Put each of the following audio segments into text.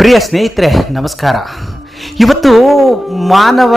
ಪ್ರಿಯ ಸ್ನೇಹಿತರೆ, ನಮಸ್ಕಾರ. ಇವತ್ತು ಮಾನವ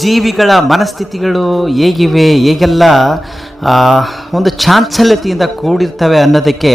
ಜೀವಿಗಳ ಮನಸ್ಥಿತಿಗಳು ಹೇಗಿವೆ, ಹೇಗೆಲ್ಲ ಒಂದು ಚಾಂಚಲ್ಯತೆಯಿಂದ ಕೂಡಿರ್ತವೆ ಅನ್ನೋದಕ್ಕೆ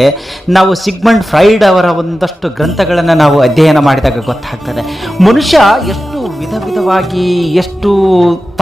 ನಾವು ಸಿಗ್ಮಂಡ್ ಫ್ರೈಡ್ ಅವರ ಒಂದಷ್ಟು ಗ್ರಂಥಗಳನ್ನು ನಾವು ಅಧ್ಯಯನ ಮಾಡಿದಾಗ ಗೊತ್ತಾಗ್ತದೆ. ಮನುಷ್ಯ ಎಷ್ಟು ವಿಧ ವಿಧವಾಗಿ ಎಷ್ಟು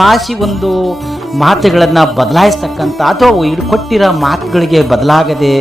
ತಾಸಿ ಒಂದು ಮಾತುಗಳನ್ನು ಬದಲಾಯಿಸ್ತಕ್ಕಂಥ ಅಥವಾ ಇಲ್ಲಿ ಕೊಟ್ಟಿರೋ ಮಾತುಗಳಿಗೆ ಬದಲಾಗದೆ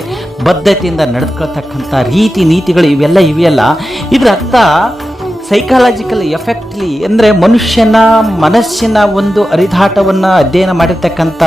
ಬದ್ಧತೆಯಿಂದ ನಡೆದುಕೊಳ್ತಕ್ಕಂಥ ರೀತಿ ನೀತಿಗಳು ಇವೆಲ್ಲ ಇವೆಯಲ್ಲ. ಇದರ ಅರ್ಥ ಸೈಕಾಲಜಿಕಲ್ ಎಫೆಕ್ಟ್ಲಿ ಅಂದರೆ ಮನುಷ್ಯನ ಮನಸ್ಸಿನ ಒಂದು ಅರಿದಾಟವನ್ನು ಅಧ್ಯಯನ ಮಾಡಿರ್ತಕ್ಕಂಥ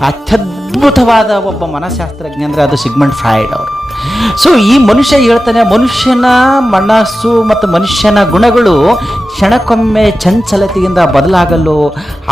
ಅತ್ಯದ್ಭುತವಾದ ಒಬ್ಬ ಮನಃಶಾಸ್ತ್ರಜ್ಞ ಅಂದರೆ ಅದು ಸಿಗ್ಮಂಡ್ ಫ್ರಾಯ್ಡ್ ಅವರು. ಸೊ ಈ ಮನುಷ್ಯ ಹೇಳ್ತಾನೆ, ಮನುಷ್ಯನ ಮನಸ್ಸು ಮತ್ತು ಮನುಷ್ಯನ ಗುಣಗಳು ಕ್ಷಣಕ್ಕೊಮ್ಮೆ ಚಂಚಲತೆಯಿಂದ ಬದಲಾಗಲು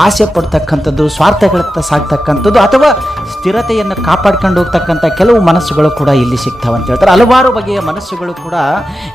ಆಸೆ ಪಡ್ತಕ್ಕಂಥದ್ದು, ಸ್ವಾರ್ಥಗಳತ್ತ ಸಾಗ್ತಕ್ಕಂಥದ್ದು ಅಥವಾ ಸ್ಥಿರತೆಯನ್ನು ಕಾಪಾಡ್ಕೊಂಡು ಹೋಗ್ತಕ್ಕಂಥ ಕೆಲವು ಮನಸ್ಸುಗಳು ಕೂಡ ಇಲ್ಲಿ ಸಿಗ್ತಾವೆ ಅಂತ ಹೇಳ್ತಾರೆ. ಹಲವಾರು ಬಗೆಯ ಮನಸ್ಸುಗಳು ಕೂಡ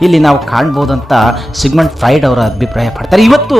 ಇಲ್ಲಿ ನಾವು ಕಾಣ್ಬೋದಂತ ಸಿಗ್ಮಂಡ್ ಫ್ರೈಡ್ ಅವರ ಅಭಿಪ್ರಾಯ ಪಡ್ತಾರೆ. ಇವತ್ತು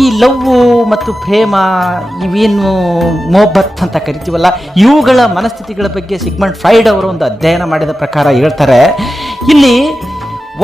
ಈ ಲವ್ ಮತ್ತು ಪ್ರೇಮ ಇವೇನು ಮೊಹಬ್ಬತ್ ಅಂತ ಕರಿತೀವಲ್ಲ, ಇವುಗಳ ಮನಸ್ಥಿತಿಗಳ ಬಗ್ಗೆ ಸಿಗ್ಮಂಡ್ ಫ್ರೈಡ್ ಅವರು ಒಂದು ಅಧ್ಯಯನ ಮಾಡಿದ ಪ್ರಕಾರ ಹೇಳ್ತಾರೆ, ಇಲ್ಲಿ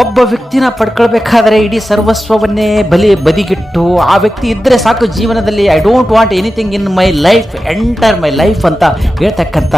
ಒಬ್ಬ ವ್ಯಕ್ತಿನ ಪಡ್ಕೊಳ್ಬೇಕಾದ್ರೆ ಇಡೀ ಸರ್ವಸ್ವವನ್ನೇ ಬಲಿ ಬದಿಗಿಟ್ಟು, ಆ ವ್ಯಕ್ತಿ ಇದ್ದರೆ ಸಾಕು ಜೀವನದಲ್ಲಿ I don't want anything in my life enter my life ಅಂತ ಹೇಳ್ತಕ್ಕಂಥ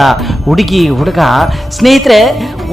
ಹುಡುಗಿ, ಹುಡುಗ, ಸ್ನೇಹಿತರೆ,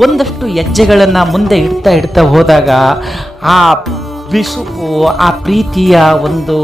ಒಂದಷ್ಟು ಹೆಜ್ಜೆಗಳನ್ನು ಮುಂದೆ ಇಡ್ತಾ ಇಡ್ತಾ ಹೋದಾಗ ಆ ಬಿಸುಕು ಆ ಪ್ರೀತಿಯ ಒಂದು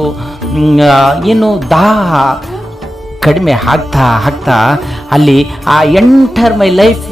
ಏನು ದಾಹ ಕಡಿಮೆ ಆಗ್ತಾ ಆಗ್ತಾ ಅಲ್ಲಿ ಆ ಎಂಟರ್ ಮೈ ಲೈಫ್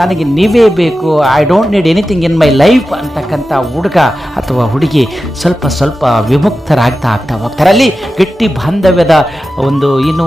ನನಗೆ ನೀವೇ ಬೇಕು, I don't need anything in my life ಅಂತಕ್ಕಂಥ ಹುಡುಗ ಅಥವಾ ಹುಡುಗಿ ಸ್ವಲ್ಪ ಸ್ವಲ್ಪ ವಿಮುಕ್ತರಾಗ್ತಾ ಆಗ್ತಾ ಹೋಗ್ತಾರೆ ಅಲ್ಲಿ ಗಟ್ಟಿ ಬಾಂಧವ್ಯದ ಒಂದು ಏನು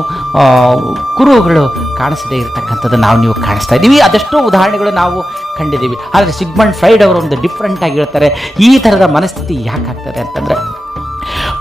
ಕುರುಗಳು ಕುರುಹುಗಳು ಕಾಣಿಸದೇ ಇರತಕ್ಕಂಥದ್ದು ನಾವು ನೀವು ಕಾಣಿಸ್ತಾ ಇದ್ದೀವಿ. ಅದೆಷ್ಟೋ ಉದಾಹರಣೆಗಳು ನಾವು ಕಂಡಿದ್ದೀವಿ. ಆದರೆ ಸಿಗ್ಮಂಡ್ ಫ್ರೈಡ್ ಅವರು ಒಂದು ಡಿಫ್ರೆಂಟ್ ಆಗಿರ್ತಾರೆ ಈ ಥರದ ಮನಸ್ಥಿತಿ ಯಾಕಾಗ್ತದೆ ಅಂತಂದರೆ,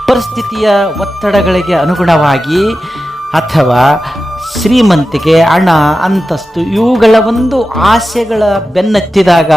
ಪರಿಸ್ಥಿತಿಯ ಒತ್ತಡಗಳಿಗೆ ಅನುಗುಣವಾಗಿ ಅಥವಾ ಶ್ರೀಮಂತಿಕೆ ಹಣ ಅಂತಸ್ತು, ಇವುಗಳ ಒಂದು ಆಸೆಗಳ ಬೆನ್ನತ್ತಿದಾಗ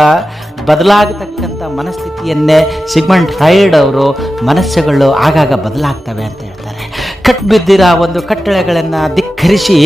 ಬದಲಾಗತಕ್ಕಂಥ ಮನಸ್ಥಿತಿಯನ್ನೇ ಸಿಗ್ಮಂಡ್ ಫ್ರೈಡ್ ಅವರು ಮನಸ್ಸುಗಳು ಆಗಾಗ ಬದಲಾಗ್ತವೆ ಅಂತ ಹೇಳ್ತಾರೆ. ಕಟ್ಬಿದ್ದಿರ ಒಂದು ಕಟ್ಟಳೆಗಳನ್ನು ಧಿಕ್ಕರಿಸಿ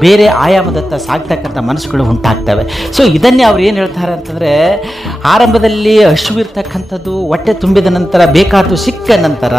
ಬೇರೆ ಆಯಾಮದತ್ತ ಸಾಗ್ತಕ್ಕಂಥ ಮನಸ್ಸುಗಳು ಉಂಟಾಗ್ತವೆ. ಸೊ ಇದನ್ನೇ ಅವ್ರು ಏನು ಹೇಳ್ತಾರೆ ಅಂತಂದರೆ, ಆರಂಭದಲ್ಲಿ ಹಶುವಿರ್ತಕ್ಕಂಥದ್ದು ಹೊಟ್ಟೆ ತುಂಬಿದ ನಂತರ ಬೇಕಾದ್ದು ಸಿಕ್ಕ ನಂತರ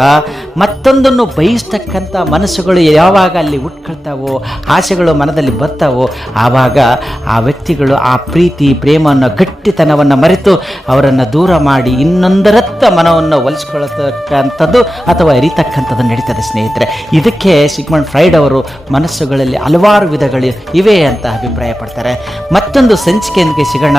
ಮತ್ತೊಂದನ್ನು ಬಯಸ್ತಕ್ಕಂಥ ಮನಸ್ಸುಗಳು ಯಾವಾಗ ಅಲ್ಲಿ ಉಟ್ಕೊಳ್ತಾವೋ, ಆಸೆಗಳು ಮನದಲ್ಲಿ ಬರ್ತಾವೋ, ಆವಾಗ ಆ ವ್ಯಕ್ತಿಗಳು ಆ ಪ್ರೀತಿ, ಪ್ರೇಮವನ್ನು, ಗಟ್ಟಿತನವನ್ನು ಮರೆತು ಅವರನ್ನು ದೂರ ಮಾಡಿ ಇನ್ನೊಂದರತ್ತ ಮನವನ್ನು ಒಲಿಸ್ಕೊಳ್ತಕ್ಕಂಥದ್ದು ಅಥವಾ ಅರಿತಕ್ಕಂಥದ್ದು ನಡೀತದೆ ಸ್ನೇಹಿತರೆ. ಇದಕ್ಕೆ ಸಿಗ್ಮಂಡ್ ಫ್ರೈಡ್ ಅವರು ಮನಸ್ಸುಗಳಲ್ಲಿ ಹಲವಾರು ವಿಧಗಳು ಇವೆ ಅಂತ ಅಭಿಪ್ರಾಯ ಪಡ್ತಾರೆ ಮತ್ತೊಂದು ಸಂಚಿಕೆಯೊಂದಿಗೆ ಸಿಗೋಣ.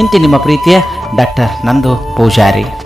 ಇಂತಿ ನಿಮ್ಮ ಪ್ರೀತಿಯ ಡಾಕ್ಟರ್ ನಂದು ಪೂಜಾರಿ.